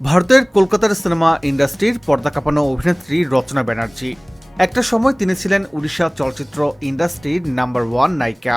ভারতের কলকাতার সিনেমা ইন্ডাস্ট্রির পর্দা কাঁপানো অভিনেত্রী রচনা ব্যানার্জি। একটা সময় তিনি ছিলেন উড়িষ্যা চলচ্চিত্র ইন্ডাস্ট্রির নাম্বার ওয়ান নায়িকা।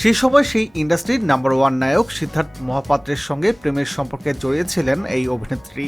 সেই সময় সেই ইন্ডাস্ট্রির নাম্বার ওয়ান নায়ক সিদ্ধার্থ মহাপাত্রের সঙ্গে প্রেমের সম্পর্কে জড়িয়েছিলেন এই অভিনেত্রী।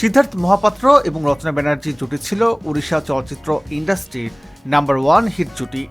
সিদ্ধার্থ মহাপাত্র এবং রচনা ব্যানার্জি জুটি ছিল উড়িষ্যা চলচ্চিত্র ইন্ডাস্ট্রির নাম্বার ওয়ান হিট জুটি।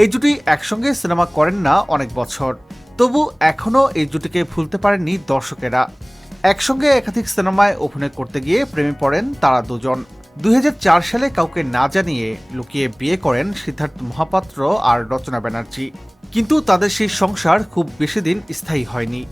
এই জুটি একসঙ্গে সিনেমা করেন না অনেক বছর। তবু এখনও এই জুটিকে ভুলতে পারেননি দর্শকেরা। একসঙ্গে একাধিক সিনেমায় অভিনয় করতে গিয়ে প্রেমে পড়েন তারা দুজন। দুই হাজার চার সালে কাউকে না জানিয়ে লুকিয়ে বিয়ে করেন সিদ্ধার্থ মহাপাত্র আর রচনা ব্যানার্জি। কিন্তু তাদের সেই সংসার খুব বেশি দিন স্থায়ী হয়নি।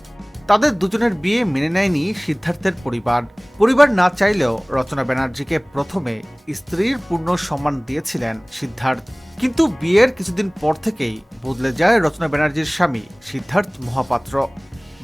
তাদের দুজনের বিয়ে মেনে নেয়নি সিদ্ধার্থের পরিবার। পরিবার না চাইলেও রচনা ব্যানার্জিকে প্রথমে স্ত্রীর পূর্ণ সম্মান দিয়েছিলেন সিদ্ধার্থ। কিন্তু বিয়ের কিছুদিন পর থেকেই বদলে যায় রচনা ব্যানার্জির স্বামী সিদ্ধার্থ মহাপাত্র।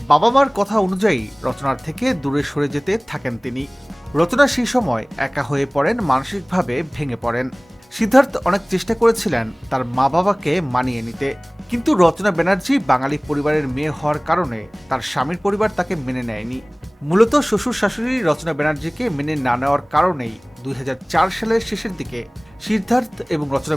বাবা মার কথা অনুযায়ী রচনার থেকে দূরে সরে যেতে থাকেন তিনি। রচনা সেই সময় একা হয়ে পড়েন, মানসিকভাবে ভেঙে পড়েন। সিদ্ধার্থ অনেক চেষ্টা করেছিলেন তার মা বাবাকে মানিয়ে নিতে। কিন্তু রচনা ব্যানার্জি বাঙালি পরিবারের মেয়ে হওয়ার কারণে তার স্বামীর পরিবার তাকে মেনে নেয়নি। মূলত শ্বশুর শাশুড়ি রচনা ব্যানার্জিকে মেনে না নেওয়ার কারণেই দুই হাজার চার সালের শেষের দিকে সিদ্ধার্থ এবং রচনা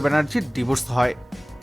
ব্যানার্জির ডিভোর্স হয়।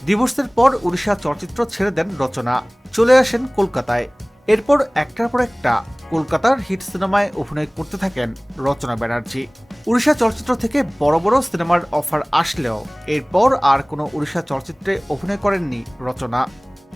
ডিভোর্সের পর উড়িষ্যা চলচ্চিত্র ছেড়ে দেন রচনা। চলে আসেন কলকাতায়। এরপর একটার পর একটা কলকাতার হিট সিনেমায় অভিনয় করতে থাকেন রচনা ব্যানার্জি। উড়িষ্যা চলচ্চিত্র থেকে বড় বড় সিনেমার অফার আসলেও এরপর আর কোনো উড়িষ্যা চলচ্চিত্রে অভিনয় করেননি রচনা।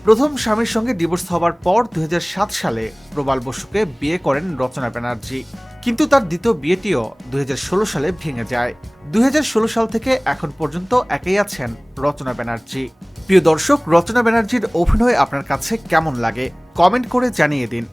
প্রথম স্বামীর সঙ্গে ডিভোর্স হওয়ার পর দু হাজার সাত সালে প্রবাল বসুকে বিয়ে করেন রচনা ব্যানার্জি। কিন্তু তার দ্বিতীয় বিয়েটিও দুই হাজার ষোলো সালে ভেঙে যায়। দুই হাজার ষোলো সাল থেকে এখন পর্যন্ত একাই আছেন রচনা ব্যানার্জি। প্রিয় দর্শক, রচনা ব্যানার্জির অভিনয় আপনার কাছে কেমন লাগে? কমেন্ট করে জানিয়ে দিন।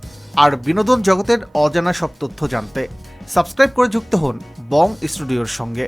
আর বিনোদন জগতের অজানা সব তথ্য জানতে সাবস্ক্রাইব করে যুক্ত হন বং স্টুডিওর সঙ্গে।